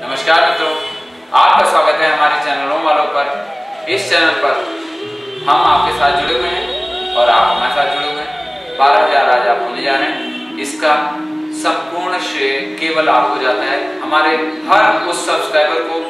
नमस्कार मित्रों, आपका स्वागत है हमारे चैनलों वालों पर। इस चैनल पर हम आपके साथ जुड़े हुए हैं और आप हमारे साथ जुड़े हुए हैं। बारह हज़ार आज आप होने जा रहे हैं। इसका संपूर्ण श्रेय केवल आपको जाता है। हमारे हर उस सब्सक्राइबर को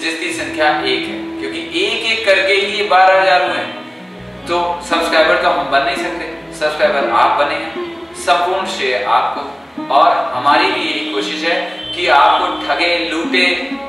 जिसकी संख्या एक है, क्योंकि एक एक करके ही बारह हज़ार हुए हैं। तो सब्सक्राइबर तो हम बन नहीं सकते। सब्सक्राइबर आप बने हैं। संपूर्ण श्रेय आपको। और हमारी भी यही कोशिश है कि आपको ठगे, लूटे,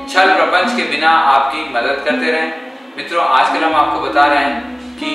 छल प्रपंच के बिना आपकी मदद करते रहें। मित्रों, आजकल हम आपको बता रहे हैं कि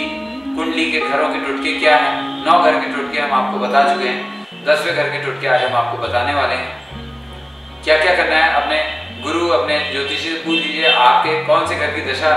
कुंडली के घरों के टुटके क्या हैं, नौ घर के टुटके हम आपको बता चुके हैं, दसवें घर के टुटके आज हम आपको बताने वाले हैं। क्या क्या करना है? अपने गुरु, अपने ज्योतिषी से पूछ लीजिए आपके कौन से घर की दशा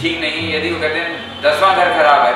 ठीक नहीं? यदि वो कहते हैं, दसवां घर खराब है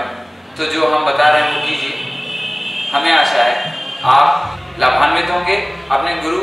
तो जो हम बता रहे हैं वो कीजिए हमें आशा है, आप लाभान्वित होंगे। अपने गुरु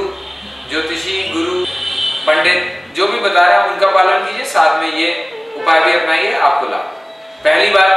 ज्योतिषी, गुरु, पंडित, जो भी बता रहे हैं, उनका पालन कीजिए, साथ में ये उपाय भी अपनाइए, आपको लाभ। पहली बात,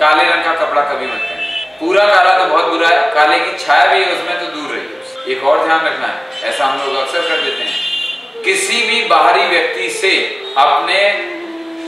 काले रंग का कपड़ा कभी मत पहने। पूरा काला तो बहुत बुरा है, काले की छाया भी है उसमें तो दूर रहिए एक और ध्यान रखना है, ऐसा हम लोग अक्सर कर देते हैं। किसी भी बाहरी व्यक्ति से अपने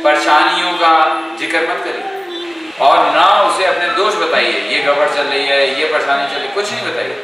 परेशानियों का ज़िक्र मत करिए। और ना उसे अपने दोष बताइए, ये गड़बड़ चल रही है, ये परेशानी चल रही कुछ नहीं बताइए।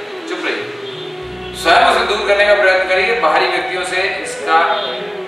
दूर करने का प्रयत्न करिए, बाहरी व्यक्तियों से इसका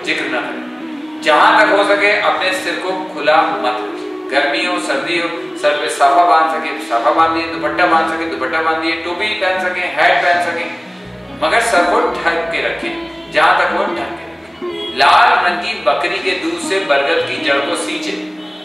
ज़िक्र न करें। जहाँ तक हो सके अपने सिर को खुला मत गर्मी हो, सर्दी हो, सर पे साफा बाँध सके, साफा बाँध दिए, दुपट्टा बाँध सके, दुपट्टा बाँध दिए, टोपी पहन सके हैट पहन सके, मगर सर को ढक के रखें जहाँ तक हो ढक के लाल रंग की बकरी के दूध से बरगद की जड़ को सींचे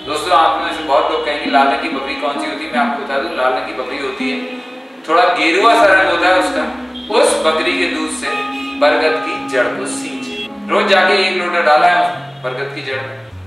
दोस्तों, आप में से बहुत लोग कहेंगे, लाल रंग की बकरी कौन सी होती है? मैं आपको बता दूँ, लाल रंग की बकरी होती है। थोड़ा गेरुआ सा रंग होता है उसका। उस बकरी के दूध से बरगद की जड़ को सींचे। रोज जाके एक लोटा डाला है बरगद की जड़।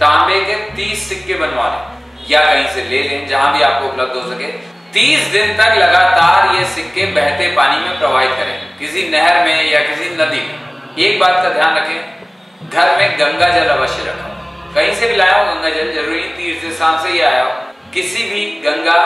तांबे के तीस सिक्के बनवा लें, या कहीं से ले लें, जहाँ भी आपको उपलब्ध हो सके। तीस दिन तक लगातार ये सिक्के बहते पानी में प्रवाहित करें, किसी नहर में या किसी नदी में। एक बात का ध्यान रखें, घर में गंगा जल अवश्य रखें। कहीं से भी लाया हो, गंगा जल ज़रूरी तीर्थ स्थान से ही आया हो। किसी भी गंगा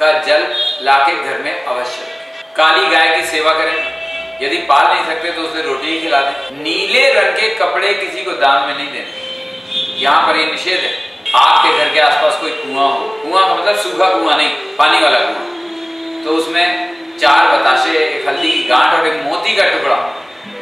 का जल लाके घर में अवश्य काली गाय की सेवा करें यदि पाल नहीं सकते तो उसे रोटी ही खिला दें। नीले रंग के कपड़े किसी को दान में नहीं देने। यहाँ पर ये निषेध है। आपके घर के आसपास कोई कुआँ हो। कुआँ का मतलब सूखा कुआँ नहीं, पानी वाला कुआँ। तो उसमें चार बताशे, एक हल्दी की गांठ और एक मोती का टुकड़ा।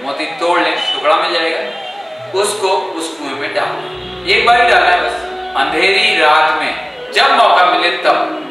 मोती तोड़ लें, टुकड़ा मिल जाएगा। उसको उस कुएँ में डाल एक बार ही डालना है बस। अंधेरी रात में जब मौका मिले तब।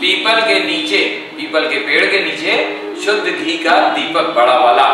पीपल के नीचे, पीपल के पेड़ के नीचे शुद्ध घी का दीपक बड़ा वाला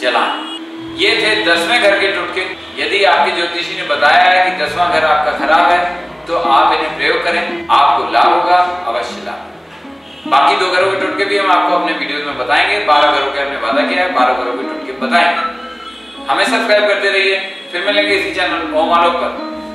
जलाएँ ये थे दसवें घर के टुटके। यदि आपके ज्योतिषी ने बताया है कि दसवां घर आपका खराब है तो आप इन्हें प्रयोग करें। आपको लाभ होगा, अवश्य लाभ। बाकी दो घरों के टुटके भी हम आपको अपने वीडियो में बताएँगे। बारह घरों के हमने वादा किया है, बारह घरों के टुटके बताएँगे। हमें सब्सक्राइब करते रहिए, फिर मिलेंगे इसी चैनल ओम आलोक पर।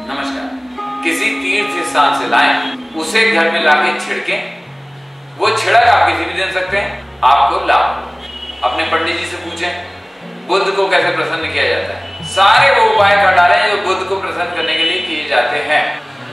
नमस्कार। किसी तीर्थ स्थान से लाएँ, उसे घर में लाके छिड़के। वो छिड़क आप किसी भी दे सकते हैं। आपको लाभ अपने पंडित जी से पूछें, बुद्ध को कैसे प्रसन्न किया जाता है? सारे वो उपाय कर डाले जो बुद्ध को प्रसन्न करने के लिए किए जाते हैं।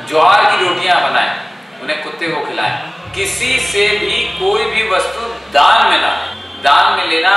ज्वार की रोटियाँ बनाएँ, उन्हें कुत्ते को खिलाएँ। किसी से भी कोई भी वस्तु दान में ना, दान में लेना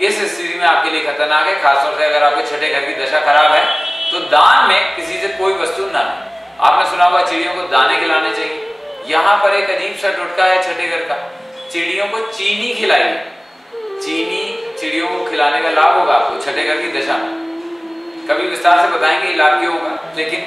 इस स्थिति में आपके लिए खतरनाक है। खासतौर से अगर आपके छठे घर की दशा खराब है तो दान में किसी से कोई वस्तु ना आपने सुना हुआ चिड़ियों को दाने खिलाने चाहिए। यहाँ पर एक अजीब सा टुटका है छठे घर का। चिड़ियों को चीनी खिलाई चीनी चिड़ियों को खिलाने का लाभ होगा आपको छठे घर की दशा में। कभी विस्तार से बताएँगे लाभ क्यों होगा, लेकिन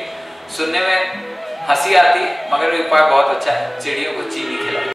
सुनने में हँसी आती है, मगर उपाय बहुत अच्छा है, चिड़ियों को चीनी खिलाओ